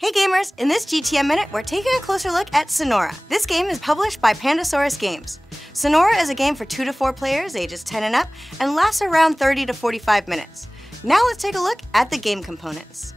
Hey gamers! In this GTM Minute, we're taking a closer look at Sonora. This game is published by Pandasaurus Games. Sonora is a game for 2 to 4 players, ages 10 and up, and lasts around 30 to 45 minutes. Now let's take a look at the game components.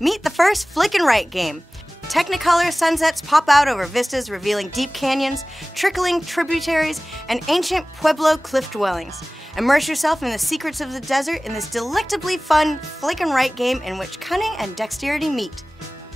Meet the first Flick and Write game. Technicolor sunsets pop out over vistas revealing deep canyons, trickling tributaries, and ancient Pueblo cliff dwellings. Immerse yourself in the secrets of the desert in this delectably fun Flick and Write game in which cunning and dexterity meet.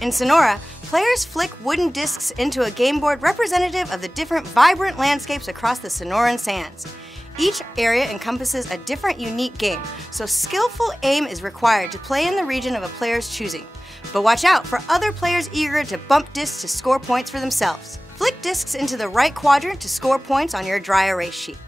In Sonora, players flick wooden discs into a game board representative of the different vibrant landscapes across the Sonoran sands. Each area encompasses a different unique game, so skillful aim is required to play in the region of a player's choosing. But watch out for other players eager to bump discs to score points for themselves. Flick discs into the right quadrant to score points on your dry erase sheet.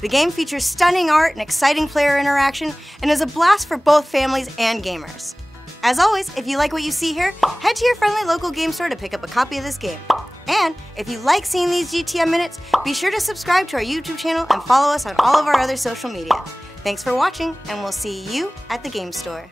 The game features stunning art and exciting player interaction and is a blast for both families and gamers. As always, if you like what you see here, head to your friendly local game store to pick up a copy of this game. And if you like seeing these GTM minutes, be sure to subscribe to our YouTube channel and follow us on all of our other social media. Thanks for watching, and we'll see you at the game store.